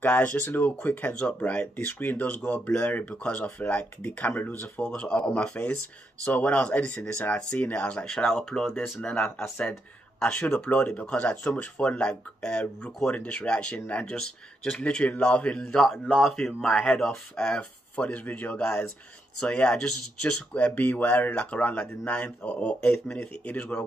Guys, just a little quick heads up, right? The screen does go blurry because of like the camera losing focus on my face. So when I was editing this and I'd seen it, I was like, should I upload this? And then I, I said, I should upload it because I had so much fun like uh, recording this reaction and just just literally laughing la laughing my head off uh, for this video guys so yeah just just uh, be wary like around like the ninth or, or eighth minute it is gonna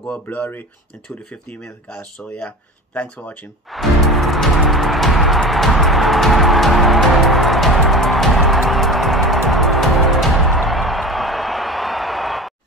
go blurry until the 15 minutes guys so yeah thanks for watching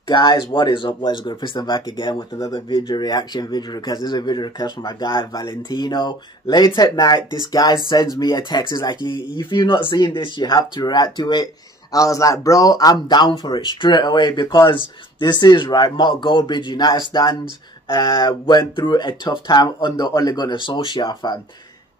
Guys, what is up? What is good? Preston back again with another video reaction video because this is a video request from my guy Valentino. Late at night, this guy sends me a text. It's like, if you're not seeing this, you have to react to it. I was like, bro, I'm down for it straight away because this is right. Mark Goldbridge, United stands, uh, went through a tough time under Ole Gunnar Solskjaer, fam.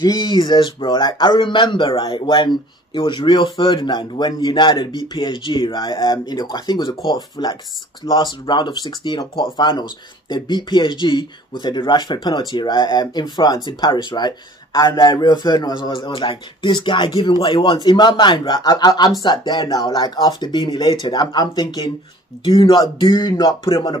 Jesus, bro. Like, I remember, right, when it was Rio Ferdinand when United beat PSG, right? Um, in I think it was a quarter, like last round of 16 or quarterfinals. They beat PSG with a Rashford penalty, right? Um, in France, in Paris, right? And uh, Rio Ferdinand was, was, was like, this guy giving what he wants. In my mind, right, I, I, I'm sat there now, like after being elated, I'm, I'm thinking, do not, do not put him on a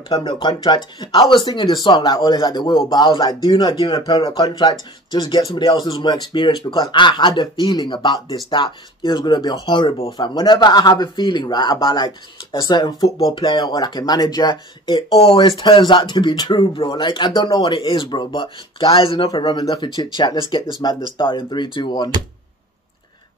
permanent contract. I was singing this song like always like the will, but I was like, do not give him a permanent contract. Just get somebody else who's more experienced because I had a feeling about this that it was gonna be horrible, fam. Whenever I have a feeling right about like a certain football player or like a manager, it always turns out to be true, bro. Like I don't know what it is, bro. But guys, enough of rum, enough of chit chat. Let's get this madness started in three, two, one.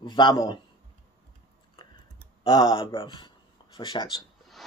Vamos. Ah, bro. For shots.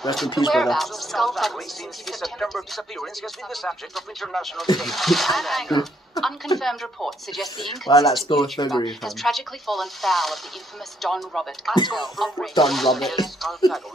Rest in peace, brother. September disappearance has been the subject of international debate. Unconfirmed reports suggest the inconsistent well, YouTuber has tragically fallen foul of the infamous Don Robert Aswell Don Robert. Unconfirmed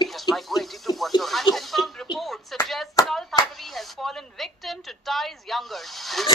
reports suggest Skull has fallen victim to Ty's younger.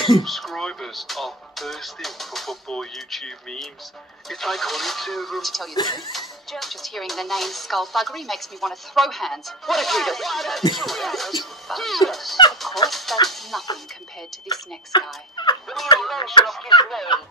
subscribers are thirsty for football YouTube memes. It's like honey to them. To tell you the truth. Just hearing the name Skullthuggery makes me want to throw hands. What have you done? But, of course, that's nothing compared to this next guy. The mere mention of his name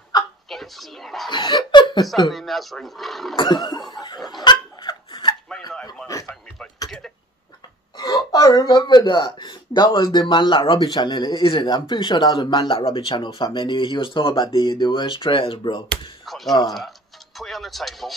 gets me mad. Sadly, Nasri. I remember that. That was the Man Like Robbie channel, isn't it? I'm pretty sure that was a Man Like Robbie channel, fam. Anyway, he was talking about the, the worst traitors, bro. Uh, Put it on the table.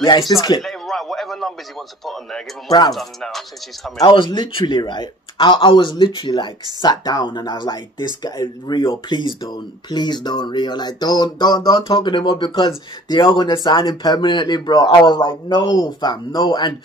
Yeah, yeah it's this clip. Let him write whatever numbers he wants to put on there. Give him he's done now since he's coming. I was literally right. I, I was literally like sat down and I was like, this guy Rio, please don't, please don't Rio, like don't don't don't talk to him up because they are gonna sign him permanently, bro. I was like, no, fam, no, and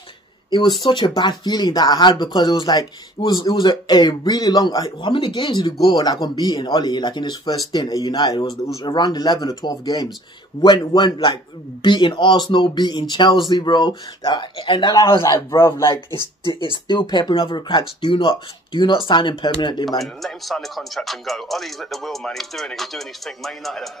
it was such a bad feeling that I had because it was like it was it was a, a really long. How many games did he go like unbeaten? Ollie like in his first stint at United it was it was around eleven or twelve games. When when like beating Arsenal, beating Chelsea, bro, uh, and then I was like, bro, like it's it's still papering over the cracks. Do not do not sign him permanently, man. I mean, let him sign the contract and go. Ollie's at the wheel, man. He's doing it. He's doing his thing. Man United are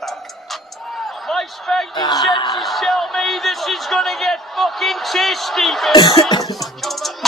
back. My spidey ah. senses tell me this is gonna get fucking tasty, baby.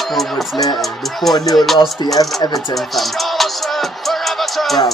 Four months later, the 4 0 lost to Ev- Everton fan. Wow.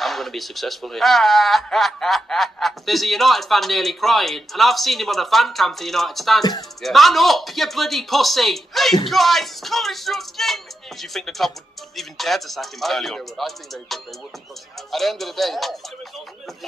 I'm gonna be successful here. There's a United fan nearly crying, and I've seen him on a fan cam for United stand. yeah. Man up, you bloody pussy! Hey guys, it's coming short game. Do you think the club would even dare to sack him I early on? I think they would. They would because at the end of the day,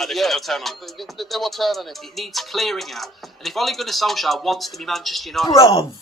I think yeah, they'll turn on. They, they, they will turn on him. It needs clearing out. And if Ole Gunnar Solskjaer wants to be Manchester United, bro,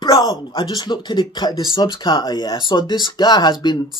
bro, I just looked at the the subs counter. Yeah, so this guy has been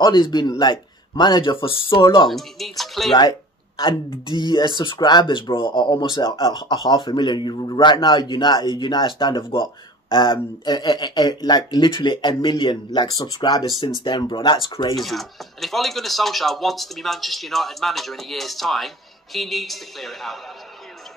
Ole's been like manager for so long. It needs clearing. Right. And the uh, subscribers, bro, are almost a, a, a half a million. You, right now, United United Stand have got um a, a, a, like literally a million like subscribers since then bro that's crazy yeah. and if Ole Gunnar Solskjaer wants to be Manchester United manager in a year's time he needs to clear it out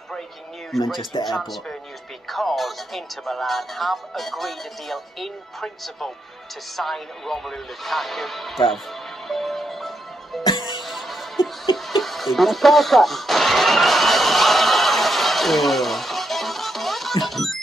breaking news Manchester breaking Airport. transfer news because Inter Milan have agreed a deal in principle to sign Romelu Lukaku Bruv. oh. Harry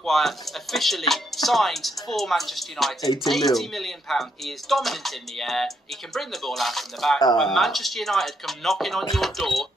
Maguire officially signed for Manchester United. 80, 80 million pounds. He is dominant in the air. He can bring the ball out from the back. Uh, when Manchester United come knocking on your door.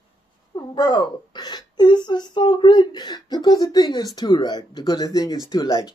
bro, this is so great. Because the thing is too, right? Because the thing is too, like,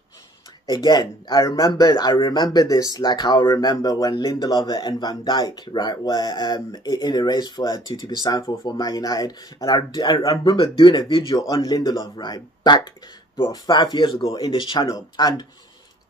again, I remember, I remember this, like how I remember when Lindelof and Van Dijk, right, were um in, a race for to, to be signed for for Man United, and I, I remember doing a video on Lindelof, right, back, bro, five years ago in this channel, and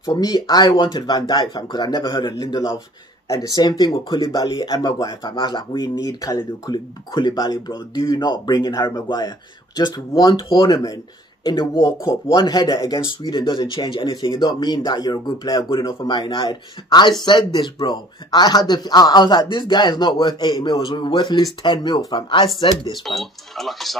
for me, I wanted Van Dijk, fam because I never heard of Lindelof. And the same thing with Koulibaly and Maguire fam. I was like, we need Kalidou Koulibaly, bro. Do not bring in Harry Maguire. Just one tournament in the World Cup. One header against Sweden doesn't change anything. It don't mean that you're a good player, good enough for Man United. I said this, bro. I had the, I, was like, this guy is not worth 80 mils. We're worth at least 10 mil, fam. I said this, fam. And like I said,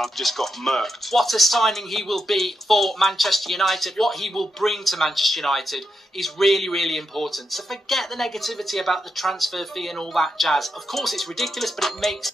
I've just got murked. What a signing he will be for Manchester United. What he will bring to Manchester United is really, really important. So forget the negativity about the transfer fee and all that jazz. Of course, it's ridiculous, but it makes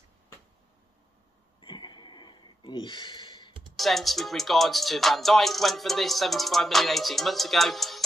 sense with regards to Van Dijk. Went for this 75 million 18 months ago.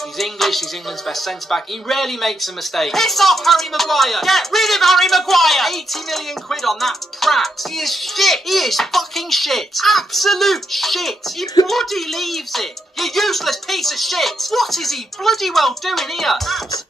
He's English. He's England's best centre back. He rarely makes a mistake. Piss off, Harry Maguire. Get rid of Harry Maguire. 80 million quid on that prat. He is shit. He is fucking shit. Absolute shit. He bloody leaves it. You useless piece of shit. What is he bloody well doing here? Abs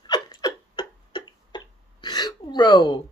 Bro.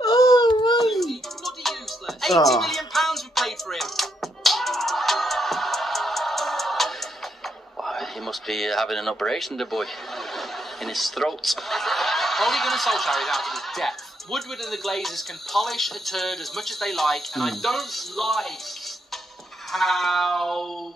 Oh, man. Bloody useless. Ah. 80 oh. million pounds we paid for him. He must be having an operation, the boy, in his throat. Ole Gunnar Solskjaer is out of his depth. Woodward and the Glazers can polish a turd as much as they like, and mm. I hmm. don't like how.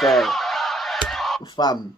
bro, fam,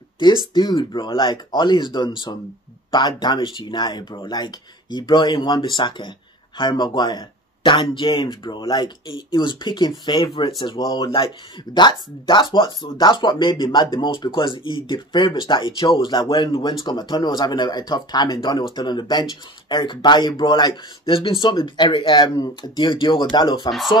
this dude, bro, like Ollie's done some bad damage to United, bro. Like he brought in Wan-Bissaka Harry Maguire, Dan James, bro. Like he, he was picking favorites as well. Like that's that's what that's what made me mad the most because he, the favorites that he chose, like when when Scott McTominay was having a, a, tough time and Donny was still on the bench, Eric Bailly, bro. Like there's been some Eric um Diogo Dalot, fam. So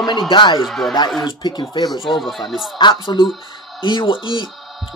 many guys, bro, that he was picking favorites over, fam. It's absolute. He, he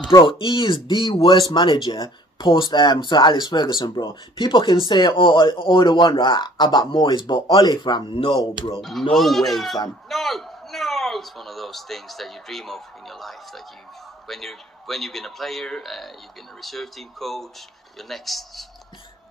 bro, he is the worst manager post um Sir Alex Ferguson, bro. People can say all all the one right about Moyes, but Ole fam, no, bro, no way, fam. No, no. It's one of those things that you dream of in your life. That you, when you when you've been a player, uh, you've been a reserve team coach. Your next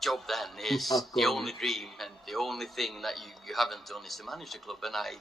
job then is oh, the only dream and the only thing that you you haven't done is to manage the club, and I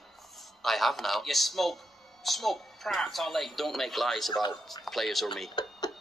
I have now. You smoke, smoke, prat, Ole. Don't make lies about players or me.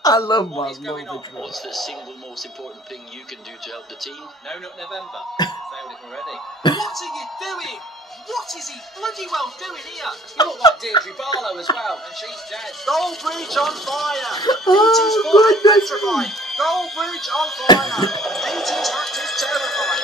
I love Mars Movage. What's the single most important thing you can do to help the team? No, not November. Failed it already. what are you doing? What is he bloody well doing here? You look like Deirdre Barlow as well, and she's dead. Goldbridge on fire! 80's forehead petrified! Goldbridge on fire! 80's hat is terrified!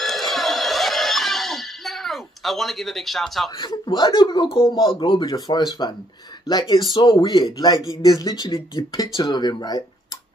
No! I want to give a big shout out. Why do people call Mark Goldbridge a Forest fan? Like, it's so weird. Like, there's literally pictures of him, right?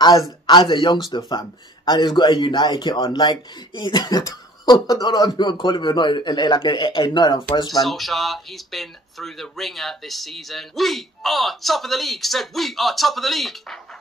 As as a youngster, fam, and he's got a United kit on. Like, he, I don't know if you want to call him not like a, a, a first man. Solskjaer, he's been through the ringer this season. We are top of the league. Said we are top of the league.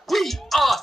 We are.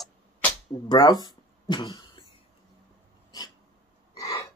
Bruv.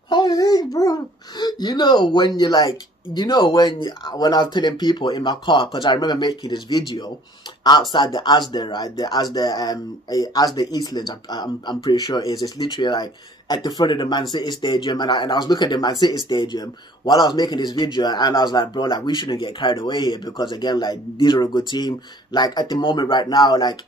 Hey, bro. You know when you're like, you know when when I was telling people in my car because I remember making this video outside the Asda, right? The Asda, um, Asda Eastlands. I'm, I'm, pretty sure is. It's literally like at the front of the Man City Stadium, and I, and I was looking at the Man City Stadium while I was making this video, and I was like, bro, like we shouldn't get carried away here because again, like these are a good team. Like at the moment right now, like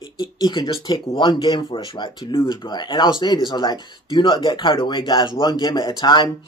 it, it can just take one game for us, right, to lose, bro. And I was saying this, I was like, do not get carried away, guys. One game at a time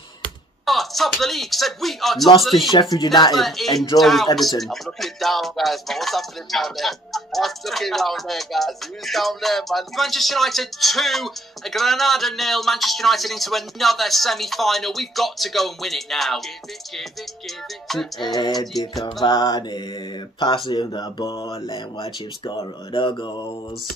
are top of the league. Said we are top Lost of the to Sheffield United and draw with Everton. I'm looking down, guys. Man, what's happening down there? What's looking down there, guys? Who's down there, man? Manchester United two, Granada nil. Manchester United into another semi-final. We've got to go and win it now. Give it, give it, give it to Eddie Cavani. Pass him the ball and watch him score all the goals.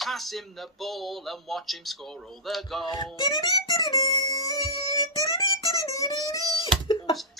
Pass him the ball and watch him score all the goals.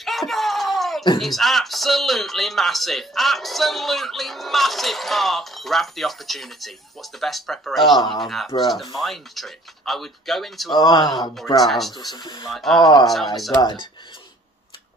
Come on! It's absolutely massive. Absolutely massive, Mark. Grab the opportunity. What's the best preparation Oh, you ah, can have? bruv. Just a mind trick. I would go into a Oh, or bruv. a test or something like that. Ah, oh my god.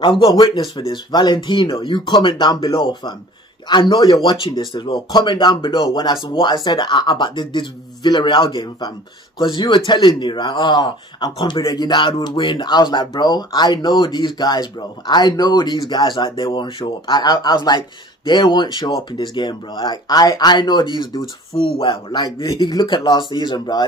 I've got a witness for this. Valentino, you comment down below, fam. I know you're watching this as well. Comment down below when I what I said about this, this Villarreal game, fam. Because you were telling me, right? Oh, I'm confident United would win. I was like, bro, I know these guys, bro. I know these guys like they won't show up. I, I, I was like, they won't show up in this game, bro. Like I, I know these dudes full well. Like look at last season, bro.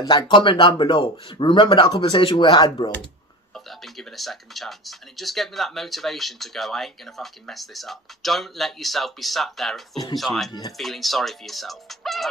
Like comment down below. Remember that conversation we had, bro. That have been given a second chance. And it just gave me that motivation to go, I ain't going to fucking mess this up. Don't let yourself be sat there at full time Yeah. feeling sorry for yourself. I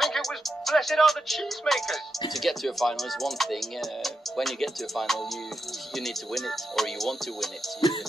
think it was blessed are the cheesemakers. To get to a final is one thing. Uh, when you get to a final, you you need to win it, or you want to win it. You,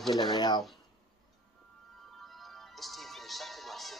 Villarreal. This team finished second last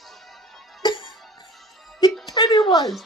season. Pennywise.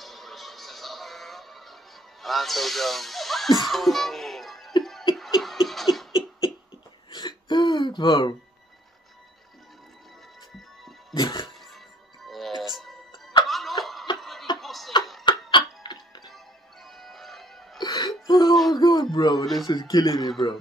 Alonso Jones. Bro. uh, Oh god, bro, this is killing me, bro.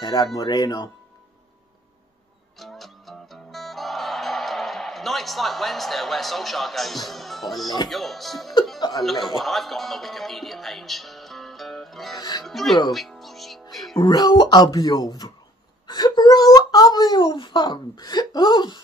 Gerard Moreno. Nights like Wednesday where Solskjaer goes, Ole. I'm yours. Look at what I've got on the Wikipedia page. Bro. Raul Albiol, bro. Raul Albiol, fam. Oh,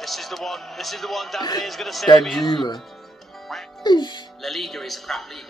This is the one. This is the one. David is going to save me. Juma. Uh, La Liga is a crap league.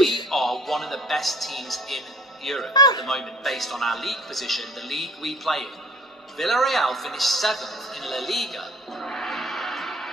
We are one of the best teams in Europe at the moment based on our league position, the league we play in. Villarreal finished seventh in La Liga.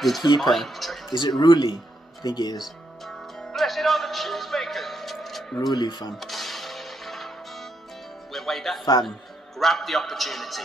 The keeper. Is it Rulli? I think it is. Blessed are the cheesemakers. Rulli, fam. We're way better. Fam. Grab the opportunity.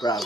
Bro.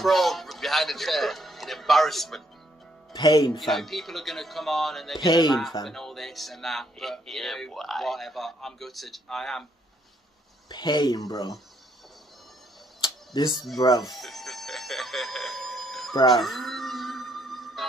Bro. Bro, behind the chair in embarrassment. Pain, You know, fam. people are going to come on and they're Pain, going to laugh fam. and all this and that, but you Yeah, know, boy. whatever. I'm gutted. I am. Pain, bro. This, bro. Bro.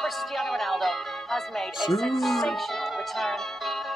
Cristiano Ronaldo has made a Ooh. sensational return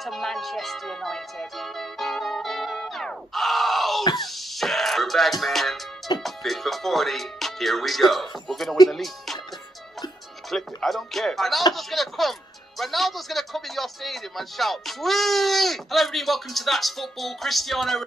to Manchester United. Oh, shit! We're back, man. Fit for 40. Here we go. We're gonna win the league. Click it. I don't care. Ronaldo's gonna come. Ronaldo's gonna come in your stadium and shout, Sweet! Hello, everybody. Welcome to That's Football. Cristiano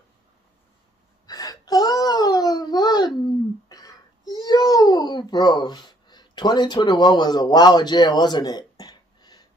Oh, man. Yo, bro. 2021 was a wild year, wasn't it?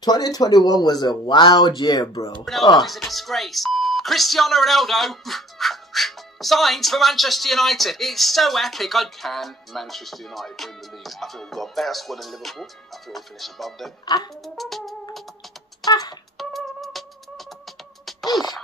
2021 was a wild year, bro. Ronaldo Oh, is a disgrace. Cristiano Ronaldo signs for Manchester United. It's so epic. I Can Manchester United win the league? I feel we've got a better squad than Liverpool. I feel we'll finish above them.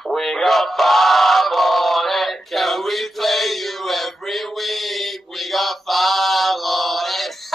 We got five on it. Can we play you every week? We got five on it.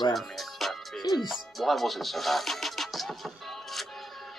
Well, jeez. Why was it so bad?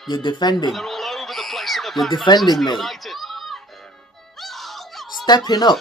You're defending. They're all over the place in the You're defending, Manchester mate. United. Stepping up.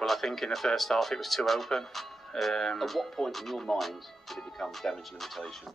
Well, I think in the first half it was too open. Um, At what point in your mind did it become damage limitation?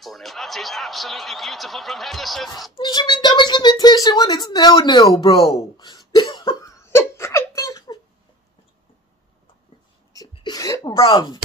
4 0. That is absolutely beautiful from Henderson. You should be damage limitation when it's nil nil, bro. Bruv.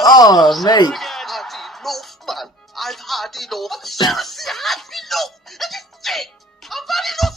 Oh, mate. I've had enough, man. I've had enough.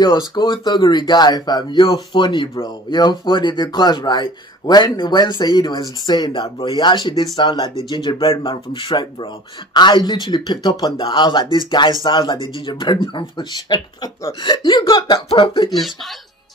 Yo, Skull Thuggery guy, fam, you're funny, bro. You're funny because, right, when when Saeed was saying that, bro, he actually did sound like the gingerbread man from Shrek, bro. I literally picked up on that. I was like, this guy sounds like the gingerbread man from Shrek. you got that perfectly.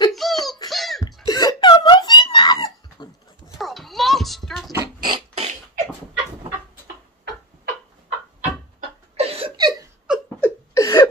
I'm a man. You're a monster.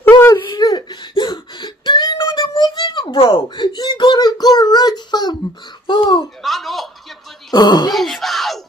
oh shit! Do you know the movie, bro? He got it correct, fam. Oh. Man up, you bloody. Oh.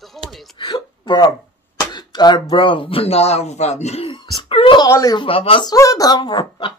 The horn is. Bro. Uh, bro, nah, fam. Screw Ollie, fam. I swear that, bro.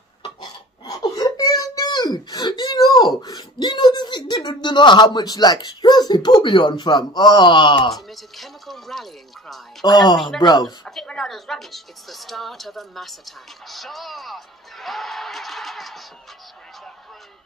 This you know, you know, this, you know, you know how much like stress he put me on, fam. Ah. Oh, Emit chemical rallying cry. oh, bro. I think Ronaldo's rubbish. It's the start of a mass attack.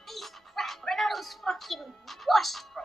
He's crap. Ronaldo's fucking washed, bro.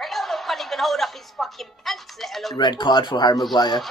Ronaldo can't even hold up his fucking pants, let alone. Red card for Harry Maguire.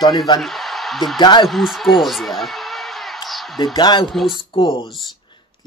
Donovan, the guy who scores, yeah, the guy who scores,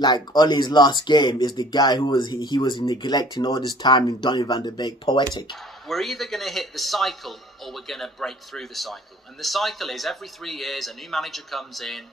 like Ollie's last game, is the guy who was he, he was neglecting all this time in Donny van de Beek. Poetic. We're either going to hit the cycle or we're going to break through the cycle. And the cycle is every three years a new manager comes in,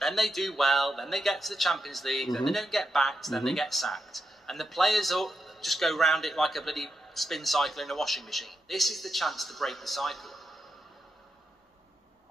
then they do well, then they get to the Champions League, then they Mhm. don't get backed, then they Mhm. get sacked. And the players all just go round it like a bloody spin cycle in a washing machine. This is the chance to break the cycle.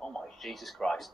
Oh my Jesus Christ.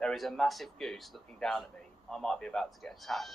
There is a massive goose looking down at me. I might be about to get attacked.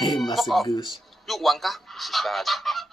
hey, massive goose. Look, Wanka. This is bad.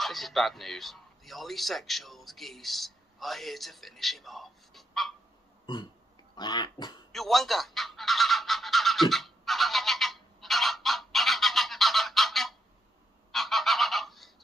This is bad news. The Ollie sexuals geese are here to finish him off. You Wanka. it's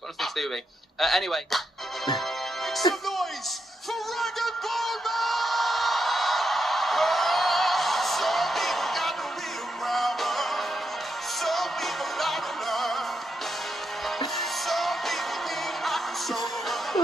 got nothing to do with me. Uh, anyway.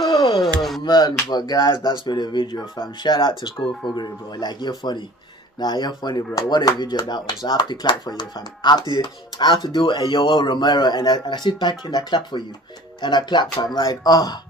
Oh man, but guys, that's been the video, fam. Shout out to Skull Thuggery, bro. Like you're funny. Nah, you're funny, bro. What a video that was. I have to clap for you, fam. I have to, I have to do a Yoel Romero, and I, and I sit back and I clap for you, and I clap, fam. Like, oh,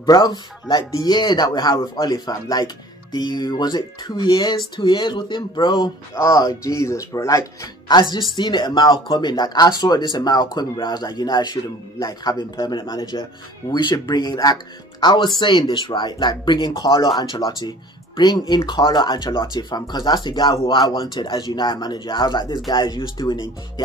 bruv, like the year that we had with Ollie, fam. Like the was it two years, two years with him, bro. Oh Jesus, bro. Like I just seen it a mile coming. Like I saw this a mile coming, bro. I was like, United shouldn't like having permanent manager. We should bring in like I was saying this right, like bring in Carlo Ancelotti. Bring in Carlo Ancelotti, fam, because that's the guy who I wanted as United manager. I was like, this guy is used to winning. He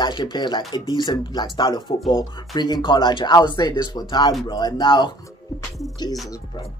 actually plays like a decent like style of football. Bring in Carlo Ancelotti. I was saying this for time, bro, and now Jesus, bro.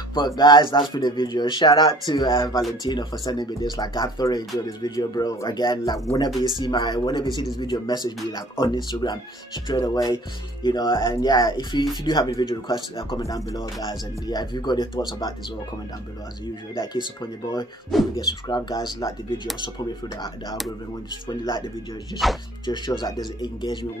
But guys, that's for the video. Shout out to uh, Valentino for sending me this. Like, I thoroughly enjoyed this video, bro. Again, like, whenever you see my, whenever you see this video, message me like on Instagram straight away. You know, and yeah, if you if you do have any video requests, uh, comment down below, guys. And yeah, if you've got any thoughts about this, well, comment down below as usual. Like, keep supporting your boy. Don't forget subscribe, guys. Like the video, support me through the, the algorithm. When you, when you like the video, just just shows that there's engagement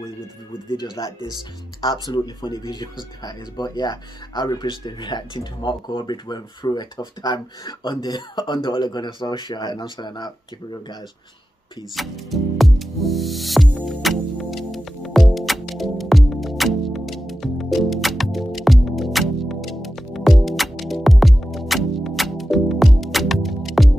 with, with with videos like this. Absolutely funny videos, guys. But yeah, Really appreciate reacting to Mark Corbett went through a tough time on the on the Ole Solskjaer, and I'm signing out. Keep it real, guys. Peace.